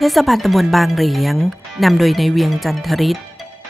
เทศบาลตำบลบางเหลียง นำโดยในเวียงจันทริศ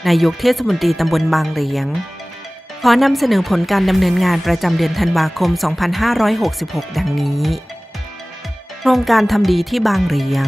นายกเทศมนตรีตำบลบางเหลียง ขอนำเสนอผลการดำเนินงานประจำเดือนธันวาคม 2566 ดังนี้ โครงการทำดีที่บางเหลียง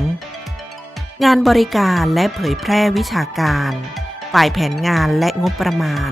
งานบริการและเผยแพร่วิชาการ ฝ่ายแผนงานและงบประมาณ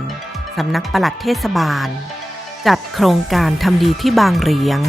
สำนักปลัดเทศบาล จัดโครงการทำดีที่บางเหลียง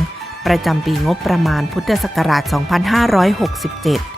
ประจำปีงบประมาณพุทธศักราช 2567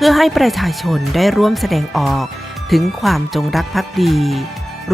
เพื่อให้ประชาชนได้ร่วมแสดงออกถึงความจงรักภักดี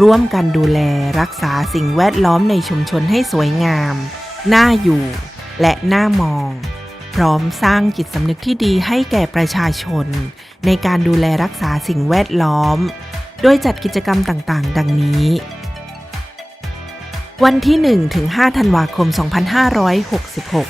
ร่วมกันดูแลรักษาสิ่งแวดล้อมในชุมชนให้สวยงาม น่าอยู่ และน่ามอง พร้อมสร้างจิตสำนึกที่ดีให้แก่ประชาชน ในการดูแลรักษาสิ่งแวดล้อมโดยจัดกิจกรรมต่างๆ ดังนี้ วันที่ 1 ถึง 5 ธันวาคม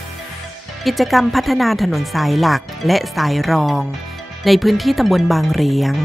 2566 กิจกรรมพัฒนาถนนสายหลักและสายรอง ในพื้นที่ตำบลบางเหรียง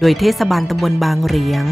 โดยเทศบาลตำบลบางเหรียง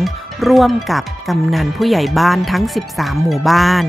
ร่วมกับกำนันผู้ใหญ่บ้านทั้ง 13 หมู่บ้าน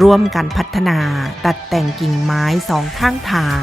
ร่วมกันพัฒนาตัดแต่งกิ่งไม้สองข้างทาง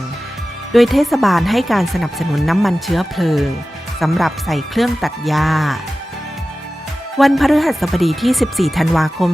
โดยเทศบาลให้การสนับสนุนน้ำมันเชื้อเพลิงสำหรับใส่เครื่องตัดหญ้า วันพฤหัสบดีที่ 14 ธันวาคม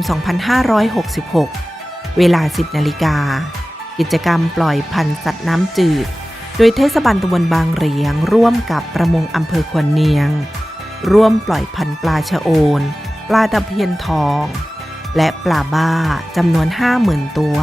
2566 เวลา 10 นาฬิกา กิจกรรมปล่อยพันธุ์สัตว์น้ำจืด โดยเทศบาลตำบลบางเหรียง ร่วมกับประมงอำเภอควนเนียง ร่วมปล่อยพันธุ์ปลาชะโอน ปลาตะเพียนทอง และปลาบ้าจำนวน 50,000 ตัว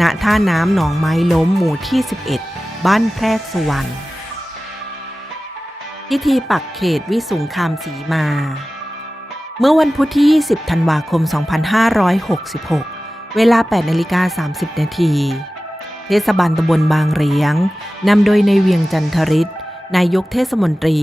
ณท่าน้ำหนองไม้ล้มหมู่ที่ 11 บ้านแพรกสุวรรณพิธีปักเขตวิสุงคามสีมา เมื่อวันพุธที่ 20 ธันวาคม 2566 เวลา 8นาฬิกา30 นาที เทศบาลตำบลบางเหรียงนำโดยในเวียงจันทริศนายกเทศมนตรี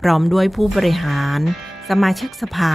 พร้อมด้วยผู้บริหาร สมาชิกสภา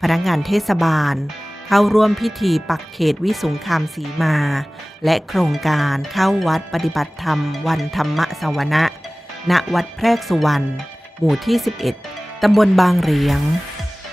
พนักงานเทศบาล เข้าร่วมพิธีปักเขตวิสุงคามสีมา และโครงการเข้าวัดปฏิบัติธรรม วันธรรมสวนะ ณวัดแพรกสุวรรณหมู่ที่ 11 ตำบลบางเหรียง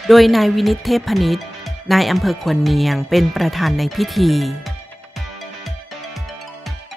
โดยนายวินิตเทพพนิษฐ์นายอำเภอควรเนียงเป็นประธานในพิธี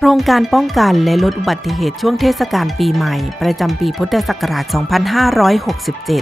ครงการป้องกันและลดอุบัติเหตุช่วงเทศกาลปีใหม่ ประจำปีพุทธศักราช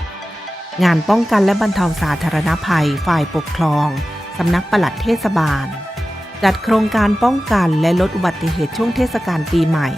2567 งานป้องกันและบรรเทาสาธารณภัย ฝ่ายปกครอง สำนักปลัดเทศบาล จัดโครงการป้องกันและลดอุบัติเหตุช่วงเทศกาลปีใหม่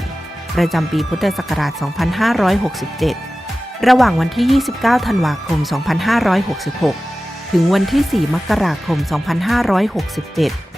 ประจำปีพุทธศักราช 2567 ระหว่างวันที่ 29 ธันวาคม 2566 ถึงวันที่ 4 มกราคม 2567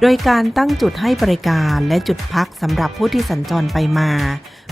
โดยการตั้งจุดให้บริการและจุดพักสำหรับผู้ที่สัญจรไปมา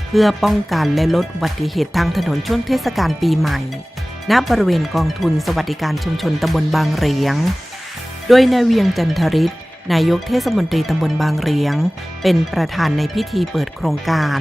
เพื่อป้องกันและลดอุบัติเหตุทางถนนช่วงเทศกาลปีใหม่ ณบริเวณกองทุนสวัสดิการชุมชนตำบลบางเหรียง โดยนายเวียงจันทริศนายกเทศมนตรีตำบลบางเหรียง เป็นประธานในพิธีเปิดโครงการ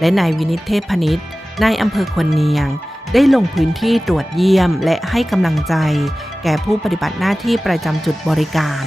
และนายวินิตเทพพนิษฐ์นายอำเภอควรเนียง ได้ลงพื้นที่ตรวจเยี่ยมและให้กำลังใจ แก่ผู้ปฏิบัติหน้าที่ประจำจุดบริการ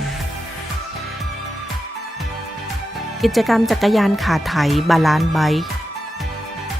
กิจกรรมจักรยานขาไถบาลานไบค์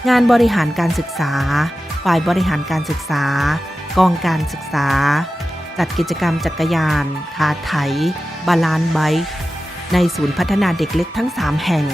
งานบริหารการศึกษา ฝ่ายบริหารการศึกษา กองการศึกษา จัดกิจกรรมจักรยาน ขาไถบาลานไบค์ในศูนย์พัฒนาเด็กเล็กทั้ง 3 แห่ง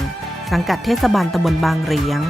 สังกัดเทศบาลตำบลบางเหรียง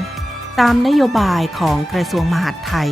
ตามนโยบายของกระทรวงมหาดไทย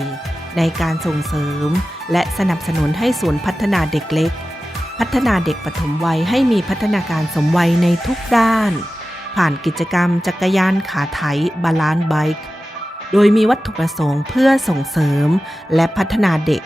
ในการส่งเสริม และสนับสนุนให้ศูนย์พัฒนาเด็กเล็ก พัฒนาเด็กปฐมวัยให้มีพัฒนาการสมวัยในทุกด้าน ผ่านกิจกรรมจักรยานขาไถบาลานซ์ไบค์โดยมีวัตถุประสงค์เพื่อส่งเสริมและพัฒนาเด็ก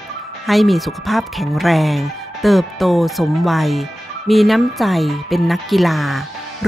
ให้มีสุขภาพแข็งแรง เติบโตสมวัย มีน้ำใจเป็นนักกีฬา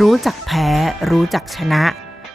รู้จักแพ้ รู้จักชนะ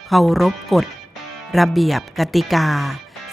เคารพกฎ ระเบียบกติกา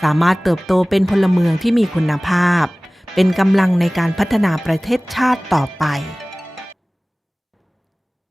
สามารถเติบโตเป็นพลเมืองที่มีคุณภาพ เป็นกำลังในการพัฒนาประเทศชาติต่อไป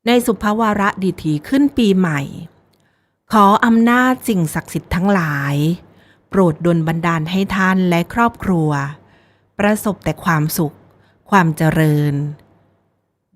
ในสุภวาระดิถีขึ้นปีใหม่ ขออำนาจสิ่งศักดิ์สิทธิ์ทั้งหลาย โปรดดลบันดาลให้ท่านและครอบครัว ประสบแต่ความสุข ความเจริญ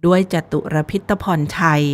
ด้วยจตุรพิทพรชัย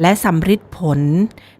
และสำฤทธิ์ผล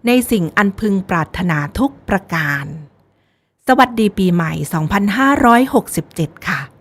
ในสิ่งอันพึงปรารถนาทุกประการ สวัสดีปีใหม่ 2567 ค่ะ